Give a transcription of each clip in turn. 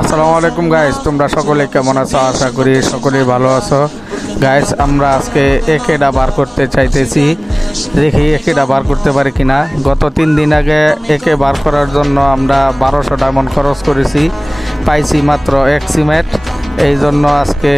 আসসালামু আলাইকুম গাইস তোমরা সকলে কেমন আছো? আশা করি সকলেই ভালো আছো। গাইস আমরা আজকে একেডা বার করতে চাইতেছি। দেখি একেডা বার করতে পারি কিনা। গত তিন দিন আগে একে বার করার জন্য আমরা বারোশো ডায়মন্ড খরচ করেছি। পাইছি মাত্র এক সিমেন্ট এই জন্য আজকে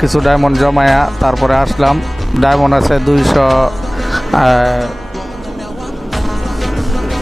কিছু ডায়মন্ড জমায়া তারপরে আসলাম। ডায়মন্ড আছে দুইশো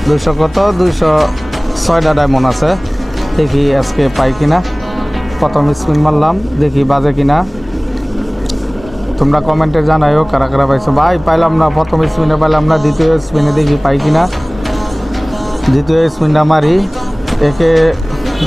দুইশো কত? দুইশো ছয়টা ডায়মন্ড আছে। দেখি আজকে পাই কিনা। প্রথম স্পিন মারলাম, দেখি বাজে কিনা। তোমরা কমেন্টে জানাইও কারা কারা পাইছো। ভাই, পাইলাম না, প্রথম স্পিনে পাইলাম না, দ্বিতীয় স্পিনে দেখি পাই কিনা। দ্বিতীয় স্পিনটা মারি। একে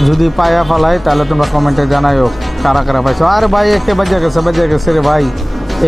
যদি পায়া ফালাই, তাহলে তোমরা কমেন্টে জানাইও কারা কারা পাইছো। আরে ভাই, একে বাজে গেছে বাজে গেছে রে ভাই।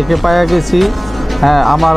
একে পায়া গেছি। হ্যাঁ আমার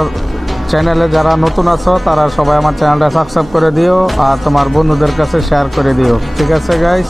চ্যানেলে যারা নতুন আছো, তারা সবাই আমার চ্যানেলটা সাবস্ক্রাইব করে দিও আর তোমার বন্ধুদের কাছে শেয়ার করে দিও। ঠিক আছে গাইস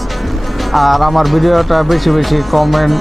আর আমার ভিডিওটা বেশি বেশি কমেন্ট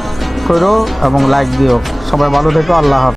করো এবং লাইক দিও। সবাই ভালো থেকো, আল্লাহ